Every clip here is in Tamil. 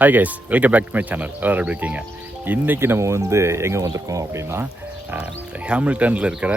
Hi guys welcome back to my channel எல்லோரும் எப்படி இருக்கீங்க? இன்றைக்கி நம்ம வந்து எங்கே வந்திருக்கோம் அப்படின்னா ஹேமில்டனில் இருக்கிற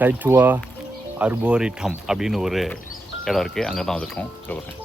டைச்சுவா அர்போரிடம் அப்படின்னு ஒரு இடம் இருக்குது அங்கே தான் வந்திருக்கோம் சொல்கிறேன்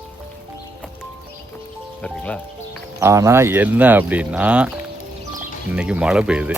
சரிங்களா ஆனால் என்ன அப்படின்னா இன்றைக்கி மழை பெய்யுது.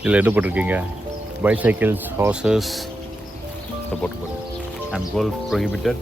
இதில் என்ன போட்டிருக்கீங்க? பைசைக்கிள்ஸ் ஹார்சஸ் போட்டு போட்டு அண்ட் கோல் ப்ரொஹிபிட்டட்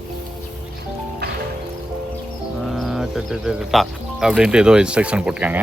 அப்படின்ட்டு ஏதோ இன்ஸ்ட்ரக்ஷன் போட்டிருக்காங்க.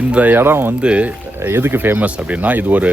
இந்த இடம் வந்து எதுக்கு ஃபேமஸ் அப்படின்னா இது ஒரு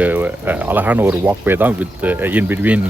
அழகான ஒரு வாக்வே தான் வித் இன் பிட்வீன்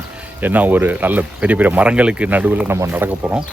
என்ன ஒரு நல்ல பெரிய பெரிய மரங்களுக்கு நடுவில் நம்ம நடக்க போகிறோம்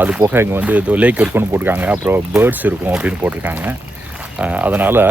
அது போக இங்கே வந்து ஏதோ லேக் இருக்குன்னு போட்டிருக்காங்க. அப்புறம் பேர்ட்ஸ் இருக்கும் அப்படின்னு போட்டிருக்காங்க. அதனால்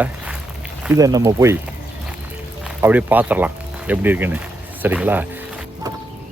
இதை நம்ம போய் அப்படியே பார்த்துடலாம். எப்படி இருக்குன்னு. சரிங்களா?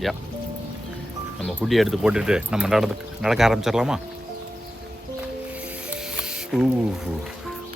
யா நம்ம குட்டி எடுத்து போட்டுட்டு நம்ம நடந்து நடக்க ஆரம்பிச்சிடலாமா? ஊ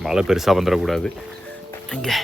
மழை பெருசாக வந்துடக்கூடாது. இங்கே.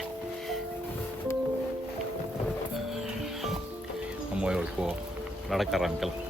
நம்ம இப்போது நடக்க ஆரம்பிக்கலாம்.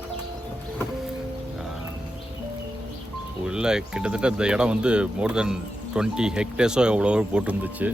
உள்ள கிட்டத்தட்ட இந்த இடம் வந்து மோர் தென் டுவெண்ட்டி ஹெக்டேர்ஸோ எவ்வளோ போட்டுருந்துச்சு.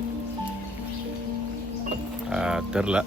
தெரில.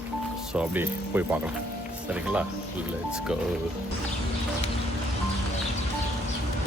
ஸோ அப்படி போய் பார்க்கலாம். சரிங்களா? இல்லை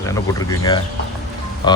என்ன போட்டிருக்கீங்க? ஆ.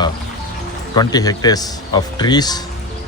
20 hectares of trees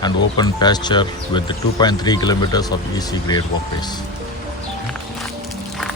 and open pasture with 2.3 kilometers of easy grade walkways.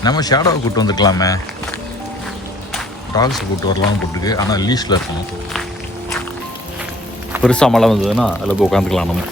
நம்ம ஷேடோவை கூப்பிட்டு வந்துக்கலாமே. டாக்ஸை கூப்பிட்டு வரலாம்னு போட்டுருக்கு ஆனால் லீஷில் இருக்கணும். பெருசாக மழை வந்ததுன்னா அதில் போய் உட்காந்துக்கலாம் நம்ம.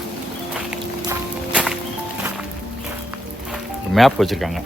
மேப் வச்சுருக்காங்க.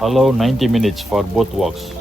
Allow ninety minutes for both walks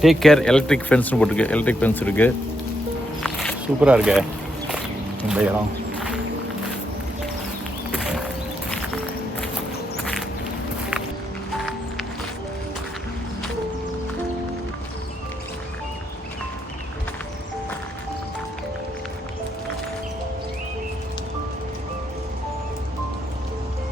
take care electric ஃபென்ஸ்னு போட்டிருக்கு. எலக்ட்ரிக் ஃபென்ஸ் இருக்குது சூப்பராக இருக்கே. இந்த இடம்.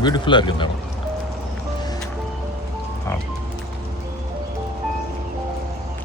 பியூட்டிஃபுல்லாக இருக்குது இந்த இடம்.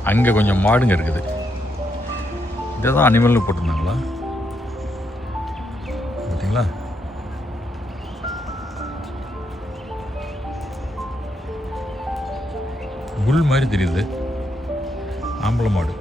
அங்கே கொஞ்சம் மாடுங்க இருக்குது. இதை தான் அனிமல்னு போட்டிருந்தாங்களா? பார்த்தீங்களா? புல் மாதிரி தெரியுது. ஆம்பளை மாடு.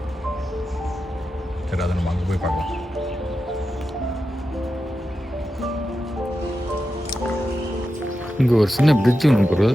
சரி அதை நம்ம அங்கே போய் பார்க்கலாம். இங்கே ஒரு சின்ன பிரிட்ஜ் ஒன்று போகிறது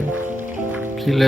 கீழே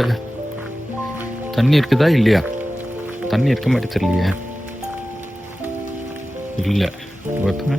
தண்ணி இருக்குதா இல்லையா? தண்ணி இருக்க மாதிரி தெரியலையே. இல்லை பார்த்தா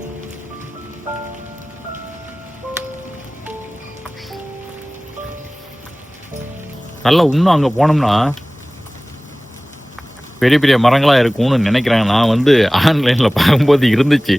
நல்லா இன்னும் அங்கே போனோம்னா பெரிய பெரிய மரங்களாக இருக்கும்னு நினைக்கிறேன். நான் வந்து ஆன்லைனில் பார்க்கும்போது இருந்துச்சு.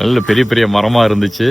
நல்ல பெரிய பெரிய மரமாக இருந்துச்சு.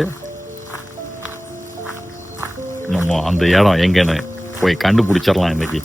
நம்ம அந்த இடம் எங்கன்னு போய் கண்டுபிடிச்சிடலாம் இன்னைக்கு.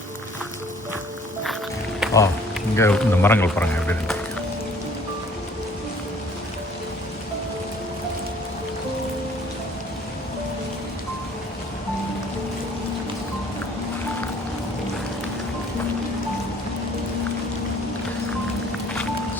ஆ இங்கே இந்த மரங்கள் பாருங்க எப்படி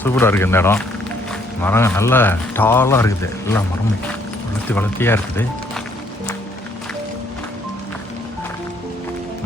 சூப்பராக இருக்குது இந்த இடம். மரம் நல்லா டாலாக இருக்குது. எல்லா மரமும் வளர்த்தி வளர்த்தியாக இருக்குது.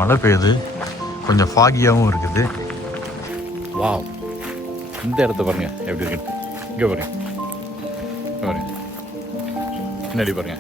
மழை பெய்யுது. கொஞ்சம் ஃபாகியாகவும் இருக்குது. வாவ் இந்த இடத்த பாருங்க. எப்படி இருக்கு? இங்கே பாருங்க. பாருங்க. பின்னாடி பாருங்க.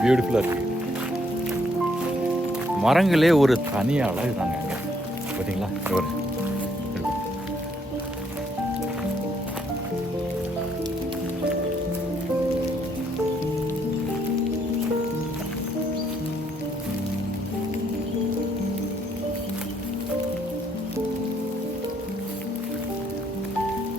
பியூட்டிஃபுல்லாக இருக்கு. மரங்களே ஒரு தனி அழகு தாங்க அங்கே. பார்த்தீங்களா இங்க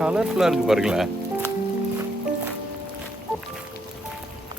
கலர்ஃபுல்லாக இருக்குது பாருங்களேன்.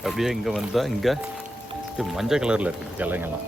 அப்படியே இங்கே வந்தால் இங்கே. மஞ்சள் கலரில் இருக்குது இலைங்கெல்லாம்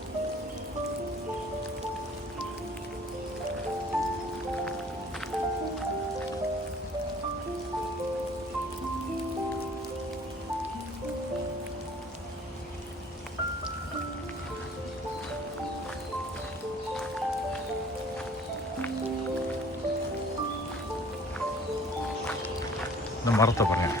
மரத்தை பாருங்க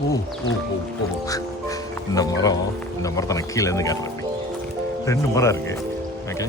ஓ ஓ ஓ ஓ இந்த மரம் இந்த மரத்தை நான் கீழேருந்து காட்டுறேன் ரெண்டு மரம் இருக்கு ஓகே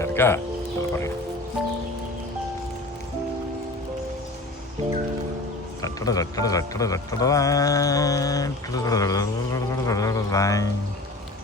இருக்கா பாருங்க தட்டட தட்டட தட்டட தட்டட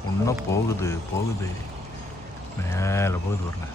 ஒன்றும் போகுது போகுது மேலே போகுது பாருங்க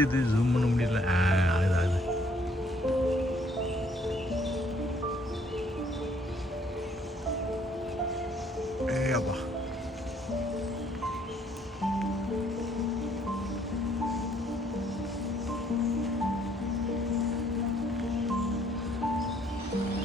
என்னது இது ஜூம் பண்ண முடியல. ஆ அது அது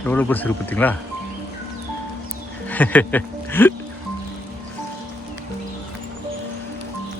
எவ்வளோ பெருசு இருக்கு பார்த்தீங்களா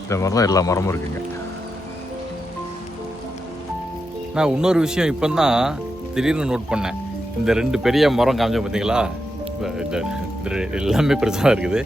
இந்த மரம் தான் எல்லா மரமும் இருக்குங்க. நான் இன்னொரு விஷயம் இப்போ தான் திடீர்னு நோட் பண்ணேன். இந்த ரெண்டு பெரிய மரம் காமிச்சோம் பார்த்தீங்களா எல்லாமே பெருசாக இருக்குது.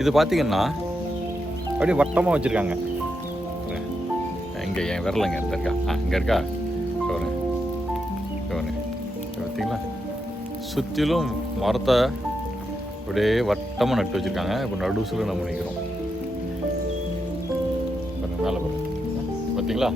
இது பார்த்தீங்கன்னா அப்படியே வட்டமாக வச்சுருக்காங்க. இங்கே என் விரலங்க இந்த இருக்கா? ஆ இங்கே இருக்கா? பார்த்தீங்களா சுற்றிலும் மரத்தை அப்படியே வட்டமாக நட்டு வச்சுருக்காங்க. இப்போ நடுசில் நம்ம நிற்கிறோம் மேலே பார்த்தீங்களா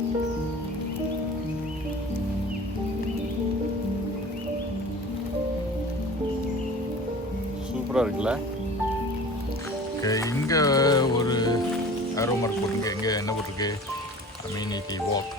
சூப்பராக இருக்குல்ல? இங்கே ஒரு ஆரோ மார்க் போட்டுங்க இங்கே என்ன போட்டிருக்கு? Community walk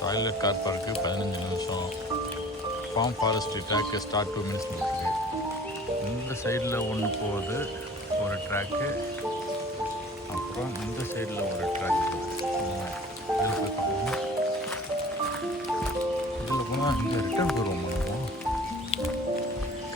toilet car park பதினஞ்சு நிமிஷம். Farm forest track start two minutes போட்டிருக்கு. இந்த சைடில் ஒன்று போகுது ஒரு ட்ராக்கு அப்புறம் இந்த சைடில் ஒரு ட்ராக் இதில் போனால் இங்கே ரிட்டர்ன் போயிடுவோம்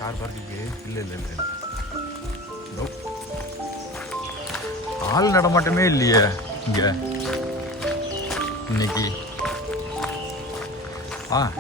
கார் பார்க்கிங்கு இல்லை இல்லை இல்லை ஆள் நடமாட்டமே இல்லையே இங்கே. இன்னைக்கு. ஆ.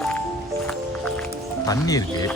தண்ணி இருக்கு.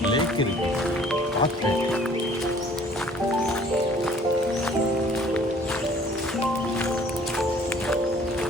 லேக் இருக்கு. காற்று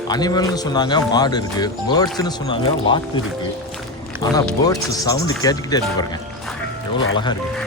அனிமல்னு சொன்னாங்க மாடு இருக்கு. பேர்ட்ஸ்னு சொன்னாங்க வாத்து இருக்கு. ஆனால் பேர்ட்ஸ் சவுண்டு கேட்டுக்கிட்டே இருக்கு பாருங்க. எவ்வளோ அழகா இருக்கு.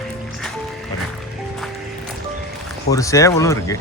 ஒரு சேவலும் இருக்கு.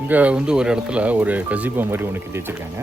இங்கே வந்து ஒரு இடத்துல ஒரு கசிபா மாதிரி ஒன்று கட்டி வச்சிருக்காங்க.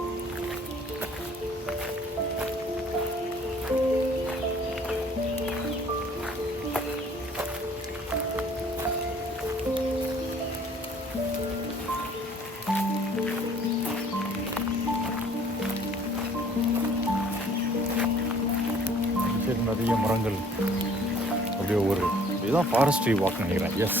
ஹிஸ்ட்ரி வாக் நினைக்கிறேன் எஸ்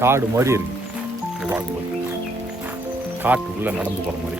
காடு மாதிரி இருக்கு. இப்படி பார்க்கும்போது. காட்டு உள்ள நடந்து போகிற மாதிரி.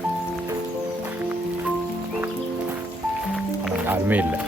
ஆனால் யாருமே இல்லை.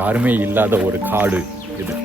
யாருமே இல்லாத ஒரு காடு இது.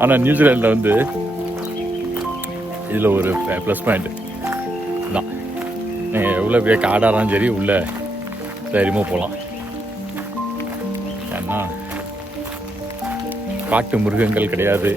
ஆனால் நியூசிலாண்டில் வந்து இதில் ஒரு ப்ளஸ் பாயிண்ட் தான் நீங்கள் எவ்வளோ பெரிய காடானாலும் சரி உள்ள தைரியமாக போகலாம் காட்டு மிருகங்கள் கிடையாது.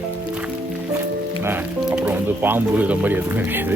அப்புறம் வந்து பாம்பு இதை மாதிரி எதுவுமே கிடையாது.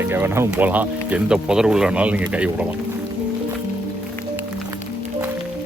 எங்கே வேணாலும் போகலாம் எந்த புதர் உள்ளனாலும் நீங்கள் கை விடலாம்.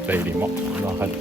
தைரியமாக ஆகாது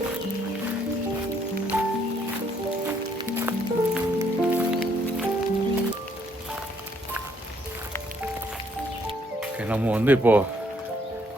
நம்ம வந்து இப்போது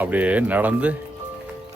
அப்படியே நடந்து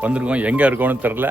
வந்திருக்கோம். எங்கே இருக்கோன்னு தெரில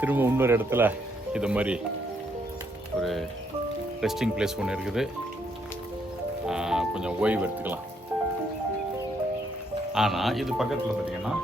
திரும்ப இன்னொரு இடத்துல இது மாதிரி ஒரு ரெஸ்டிங் பிளேஸ் ஒன்று இருக்குது. கொஞ்சம் ஓய்வு எடுத்துக்கலாம். ஆனால் இது பக்கத்தில் பார்த்தீங்கன்னா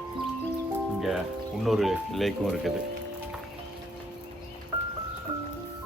இங்கே இன்னொரு லேக்கும் இருக்குது.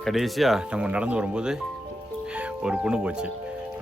கடைசியாக நம்ம நடந்து வரும்போது ஒரு பொண்ணு போச்சு.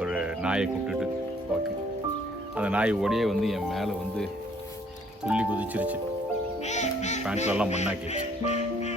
ஒரு நாயை கூப்பிட்டுட்டு ஓகே அந்த நாய் ஒடையே வந்து என் மேலே வந்து துள்ளி குதிச்சிருச்சு. பேண்ட்லலாம் மண்ணாக்கிடுச்சு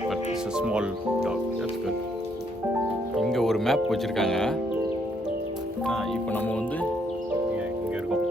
but it's small dog that's good இங்கே ஒரு மேப் வச்சுருக்காங்க. ஆ இப்போ நம்ம வந்து இங்கே இருக்கோம்.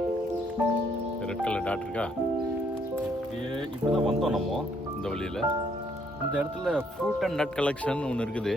ரெட் கலர் டாட் இருக்கா? இப்படியே இப்படி தான் வந்தோம் நம்ம இந்த வழியில். இந்த இடத்துல ஃப்ரூட் அண்ட் நட் கலெக்ஷன் ஒன்று இருக்குது.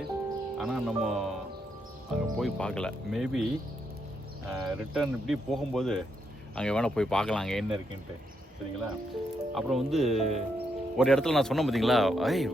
ஆனால் நம்ம அங்கே போய் பார்க்கல. மேபி ரிட்டர்ன் இப்படி போகும்போது அங்கே வேணால் போய் பார்க்கலாம் அங்கே என்ன இருக்குன்ட்டு. சரிங்களா? அப்புறம் வந்து ஒரு இடத்துல நான் சொன்னேன் பார்த்தீங்களா ஐய்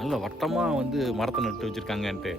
நல்ல வட்டமாக வந்து மரத்தை நட்டு வச்சுருக்காங்கன்ட்டு.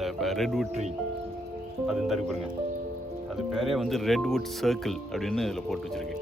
இந்த ரெட்வுட் ட்ரீ அது இந்த இருக்கு பாருங்க. அது பேரே வந்து ரெட்வுட் சர்க்கிள் அப்படின்னு இதில் போட்டு வச்சுருக்கு.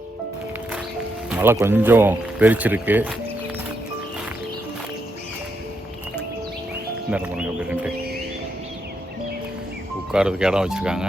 மழை கொஞ்சம் பெரிச்சிருக்கு. இந்த இடம் பாருங்க அப்படின்ட்டு உட்காரதுக்கு இடம் வச்சுருக்காங்க.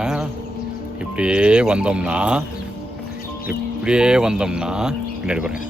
இப்படியே வந்தோம்னா இப்படியே வந்தோம்னா பின்னாடி பாருங்க.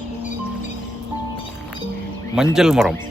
மஞ்சள் மரம்.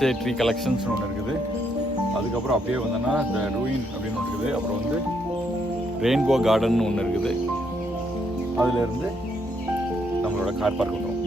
இதில் ட்ரீ கலெக்ஷன்ஸ் ஒன்று இருக்குது. அதுக்கப்புறம் அப்படியே வந்தோன்னா இந்த ரூயின் அப்படின்னு ஒன்று இருக்குது. அப்புறம் வந்து ரெயின்போ கார்டன் ஒன்று இருக்குது. அதுலேருந்து நம்மளோட கார் பார்க் வந்துடும்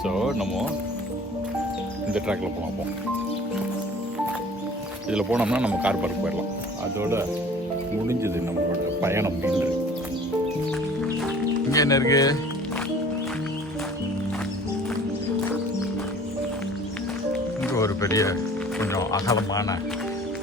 ஸோ நம்ம இந்த ட்ராக்கில் போகலாம் இதில் போனோம்னா நம்ம கார் பார்க் போயிடலாம். அதோட முடிஞ்சது நம்மளோட பயணம். இன்று இங்கே என்ன இருக்கு? ஒரு பெரிய கொஞ்சம் அகலமான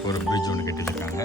ஒரு பிரிட்ஜ் ஒன்று கட்டியிருக்காங்க.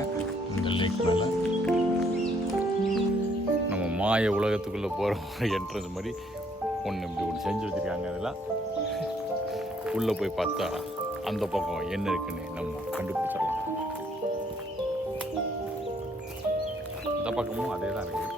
இந்த லேக் மேலே. நம்ம மாய உலகத்துக்குள்ளே போகிற ஒரு என்ட்ரன்ஸ் மாதிரி ஒன்று இப்படி ஒன்று செஞ்சு வச்சுருக்காங்க அதெல்லாம். உள்ளே போய் பார்த்தா அந்த பக்கம் என்ன இருக்குன்னு நம்ம கண்டுபிடிச்சிடலாம். இந்த பக்கமும் அதே தான் இருக்குது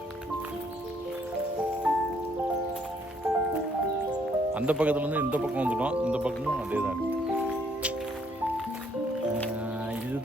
அந்த பக்கத்துலேருந்து இந்த பக்கம் வந்துட்டோம். இந்த பக்கமும் அதே தான் இருக்குது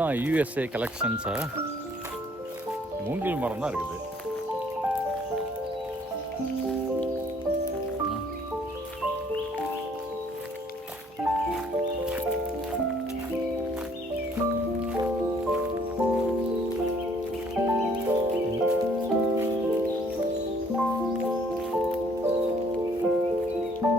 இதுதான் யூஎஸ்ஏ கலெக்ஷன்ஸா மூங்கில் மரம் தான் இருக்குது.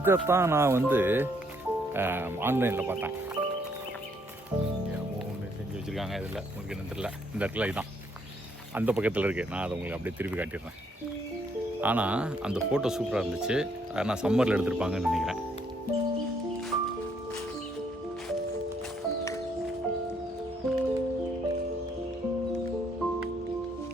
இதைத்தான் நான் வந்து ஆன்லைனில் பார்த்தேன். ஒன்று செஞ்சு வச்சுருக்காங்க இதில். உங்களுக்கு என்ன தெரில இந்த இடத்துல இதுதான் அந்த பக்கத்தில் இருக்குது நான் அதை உங்களுக்கு அப்படியே திருப்பி காட்டிடுறேன். ஆனால் அந்த ஃபோட்டோ சூப்பராக இருந்துச்சு. அதை நான் சம்மரில் எடுத்திருப்பாங்கன்னு நினைக்கிறேன்.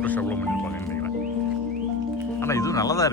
ஃபோட்டோஷாப்லாம் பண்ணியிருப்பாங்கன்னு நினைக்கிறேன். ஆனால் இதுவும் நல்லா தான்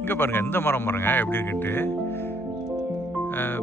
இங்கே பாருங்க இந்த மரம் பாருங்கள் எப்படி இருக்குன்ட்டு.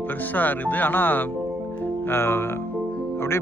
பெருசாக இருக்குது. ஆனால் அப்படியே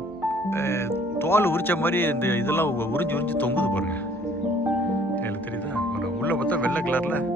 தோல் உரிச்ச மாதிரி இந்த இதெல்லாம் உறிஞ்சி உறிஞ்சி உறிஞ்சு தொங்குது பாருங்கள் எனக்கு தெரியுதா? உள்ளே பார்த்தா வெள்ளை கலரில்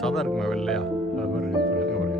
சாதா இருக்குமா வெள்ளையா? அது பாருங்க, பாருங்க.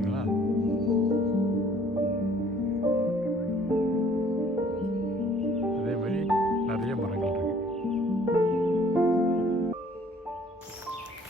சரிங்களா? அதே மாதிரி நிறைய மரங்கள் இருக்கு.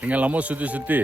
நீங்கள் நம்ம சுற்றி சுற்றி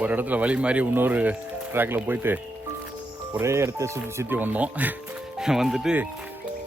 ஒரு இடத்துல வழி மாதிரி இன்னொரு ட்ராக்கில் போயிட்டு ஒரே இடத்த சுற்றி சுற்றி வந்தோம். வந்துட்டு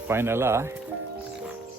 ஃபைனலாக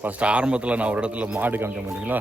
ஃபஸ்ட்டு ஆரம்பத்தில் நான் ஒரு இடத்துல மாடு காமிச்சேன் பார்த்தீங்களா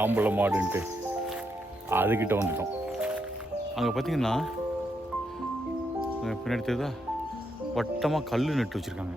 ஆம்பளை மாடுன்ட்டு. அதுக்கிட்ட வந்துட்டோம். அங்கே பார்த்தீங்கன்னா பின்னாடி தெரியுதா? வட்டமாக கல் நட்டு வச்சுருக்காங்க.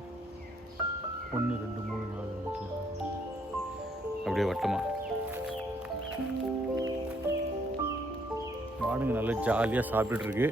ஒன்று ரெண்டு மூணு நாலு அஞ்சு அப்படியே வட்டமாக மாடுங்க நல்லா ஜாலியாக சாப்பிட்டுட்ருக்கு.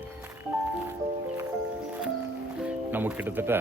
நம்ம கிட்டத்தட்ட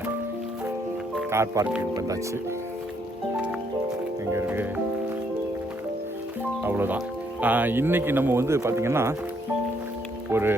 கார் பார்க்கிங் பண்ணாச்சு அவ்வளோதான் இன்றைக்கி இன்னைக்கு நம்ம வந்து பார்த்திங்கன்னா ஒரு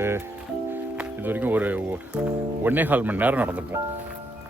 இது வரைக்கும் ஒரு ஒன்றே ஒன்னே கால் மணி நேரம் நடந்திருப்போம்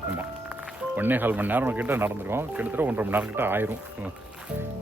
ஆமாம் ஒன்னே கால் மணி நேரம் கிட்ட நடந்திருக்கோம். கிட்டத்தட்ட ஒன்றரை மணி நேரம் கிட்ட ஆயிரும்.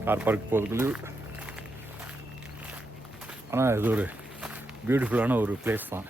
கார் பார்க் போகிறதுக்குள்ளே ஆனால் இது ஒரு பியூட்டிஃபுல்லான ஒரு பிளேஸ் தான்.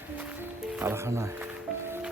அழகான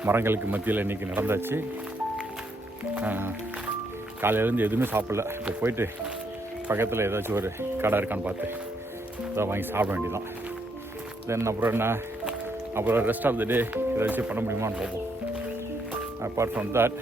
மரங்களுக்கு மத்தியில் இன்றைக்கி நடந்தாச்சு. காலையிலேருந்து எதுவுமே சாப்பிடல. இப்போ போயிட்டு பக்கத்தில் ஏதாச்சும் ஒரு கடை இருக்கான்னு பார்த்து அதை வாங்கி சாப்பிட வேண்டியதான் தென் அப்புறம் என்ன? அப்புறம் ரெஸ்ட் ஆஃப் த டே ஏதாச்சும் பண்ண முடியுமான்னு பார்ப்போம். அப்பார்ட் ஃப்ரம் தட்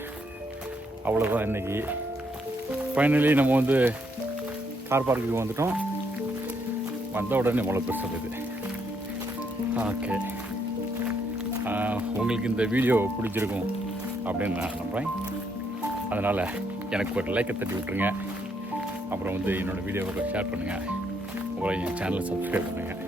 அவ்வளோதான் இன்றைக்கி ஃபைனலி நம்ம வந்து கார் பார்க்குக்கு வந்துட்டோம். வந்த உடனே மழை பெருசு இது ஓகே உங்களுக்கு இந்த வீடியோ பிடிச்சிருக்கும் அப்படின்னு நான் நம்புகிறேன் அதனால் எனக்கு ஒரு லைக்கை தட்டி விட்ருங்க அப்புறம் வந்து என்னோடய வீடியோவை ஷேர் பண்ணுங்கள் அப்புறம் என் சேனலை சப்ஸ்கிரைப் பண்ணுங்கள்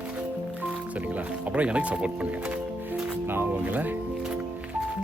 சரிங்களா? அப்புறம் எனக்கு சப்போர்ட் பண்ணுங்கள் நான் உங்களை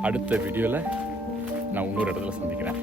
அடுத்த வீடியோவில் நான் இன்னொரு இடத்துல சந்திக்கிறேன்.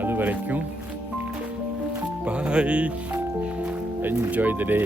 அது வரைக்கும் பாய் என்ஜாய் த டே